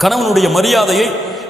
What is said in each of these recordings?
கணவனுடைய மரியாதையை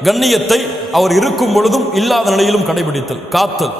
கண்ணியத்தை அவர் இருக்கும் பொழுதும் இல்லாத நிலையிலும் கடைபிடித்தல் காத்தல்.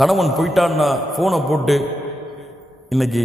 கணவன் போயிட்டான்னா போனை போட்டு இன்னைக்கு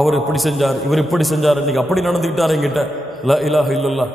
அவர் இப்படி செஞ்சார் இவர் இப்படி செஞ்சார் இன்னைக்கு அப்படி நடந்துக்கிட்டார் என்கிட்ட. ல இலாஹ இல்லல்லா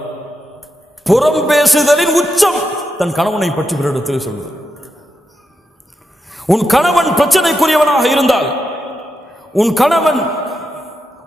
புறம் பேசுதலின் உச்சம் தன் கணவனை பற்றி பிறரிடத்தில் சொல்லுது. உன் கணவன் பிரச்சனைக்குரியவனாக இருந்தால் உன் கணவன்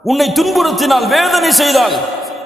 உன்னை துன்புறுத்தினால் வேதனை செய்தால்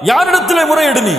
யாரிடத்திலே முறையிடு நீ?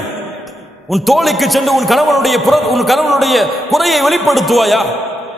உன் தோழிக்கு சென்று உன் கணவனுடைய புற- உன் கணவனுடைய குறையை வெளிப்படுத்துவாயா?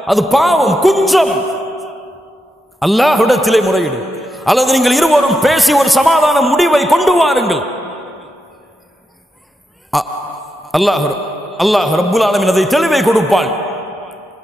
அது பாவம் குற்றம். அல்லாஹிடத்திலே முறையிடு. அல்லது நீங்கள் இருவரும் பேசி ஒரு சமாதான முடிவை கொண்டு வாருங்கள். அ- அல்லாஹ் அல்லாஹ் ரப்புல் ஆலமின் அதை தெளிவை கொடுப்பாள்.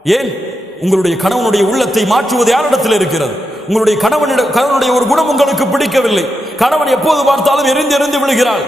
ஏன்? உங்களுடைய கணவனுடைய உள்ளத்தை மாற்றுவது யாரிடத்தில் இருக்கிறது? உங்களுடைய கணவனிட கணவனுடைய ஒரு குணம் உங்களுக்கு பிடிக்கவில்லை. கணவன் எப்போது பார்த்தாலும் எரிந்து எரிந்து விழுகிறாள்.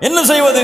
என்ன செய்வது?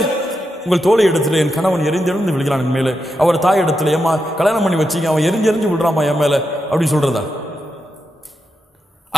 உங்கள் தோழி இடத்துல என் கணவன் எரிந்து எரிந்து விழுகிறான் என் மேலே. அவர் தாய் இடத்துல ஏமா கல்யாணம் பண்ணி வச்சிங்க அவன் எரிஞ்சு எரிஞ்சு விடுறாமா என் மேலே. அப்படின்னு சொல்றதா?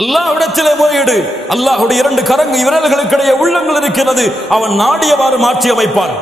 அல்லாஹ்விடத்திலே முறையீடு அல்லாஹுடைய இரண்டு கரங்கு விரல்களுக்கிடையே உள்ளங்கள் இருக்கிறது. அவன் நாடியவாறு மாற்றி அமைப்பான்.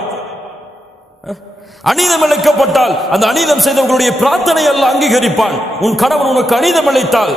அநீதம் இழைக்கப்பட்டால் அந்த அநீதம் செய்தவர்களுடைய பிரார்த்தனை அல்ல அங்கீகரிப்பான். உன் கணவன் உனக்கு அநீதம் அளித்தால்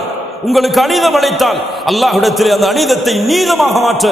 உங்களுக்கு அநீதம் அழைத்தால் அல்லாஹிடத்திலே அந்த அநீதத்தை நீதமாக மாற்ற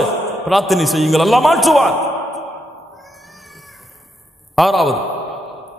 பிரார்த்தனை செய்யுங்கள். அல்லாஹ் மாற்றுவான் ஆறாவது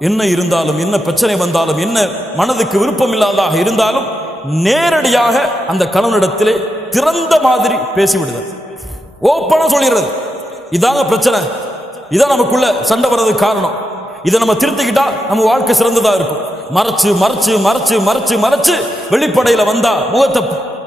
என்ன இருந்தாலும் என்ன பிரச்சனை வந்தாலும் என்ன மனதுக்கு விருப்பம் இல்லாததாக இருந்தாலும் நேரடியாக அந்த கணவனிடத்திலே திறந்த மாதிரி பேசிவிடுதல். ஓப்பனா சொல்லிடுறது. இதாங்க பிரச்சனை. இதான் நமக்குள்ள சண்டை வர்றதுக்கு காரணம். இதை நம்ம திருத்திக்கிட்டா நம்ம வாழ்க்கை சிறந்ததா இருக்கும். மறைச்சு மறைச்சு மறைச்சு மறைச்சு மறைச்சு வெளிப்படையில வந்தா முகத்தை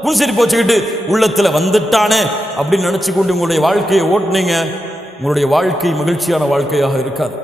புன்சிரிப்பு வச்சுக்கிட்டு உள்ளத்துல வந்துட்டானே அப்படின்னு நினைச்சு கொண்டு உங்களுடைய வாழ்க்கையை ஓட்டுனீங்க. உங்களுடைய வாழ்க்கை மகிழ்ச்சியான வாழ்க்கையாக இருக்காது.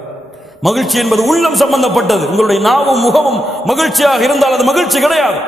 மகிழ்ச்சி என்பது உள்ளம் சம்பந்தப்பட்டது. உங்களுடைய நாவும் முகமும் மகிழ்ச்சியாக இருந்தால் அது மகிழ்ச்சி கிடையாது.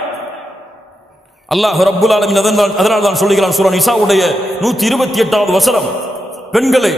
அல்லாஹ் ரப்புல் ஆலமின் அதனால் அதனால் தான் சொல்லுகிறான் சூரா இசாவுடைய நூத்தி இருபத்தி எட்டாவது வசனம். பெண்களே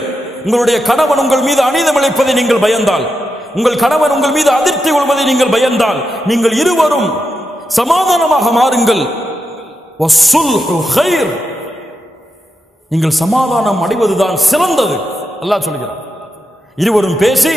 உங்களுடைய கணவன் உங்கள் மீது அநீதம் இழைப்பதை நீங்கள் பயந்தால் உங்கள் கணவன் உங்கள் மீது அதிர்ச்சி கொள்வதை நீங்கள் பயந்தால் நீங்கள் இருவரும் சமாதானமாக மாறுங்கள். நீங்கள் சமாதானம் அடைவதுதான் சிறந்தது. அல்லாஹ் சொல்கிறார் இருவரும் பேசி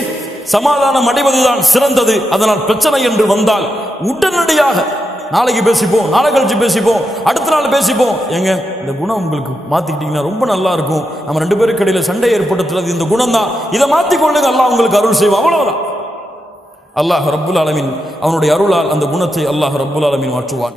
சமாதானம் அடைவதுதான் சிறந்தது. அதனால் பிரச்சனை என்று வந்தால் உடனடியாக நாளைக்கு பேசிப்போம் நாளை கழிச்சு பேசிப்போம் அடுத்த நாள் பேசிப்போம். ஏங்க இந்த குணம் உங்களுக்கு மாத்திக்கிட்டீங்கன்னா ரொம்ப நல்லா இருக்கும். நம்ம ரெண்டு பேருக்கு இடையில சண்டை ஏற்படுத்துறது இந்த குணம் தான் இதை மாத்திக்கொள்ளுங்க அல்லாஹ் உங்களுக்கு அருள் செய்வோம் அவ்வளவுதான். அல்லாஹ் ரப்புல் ஆலமீன் அவனுடைய அருளால் அந்த குணத்தை அல்லாஹ் ரப்புல் ஆலமீன் மாற்றுவான்.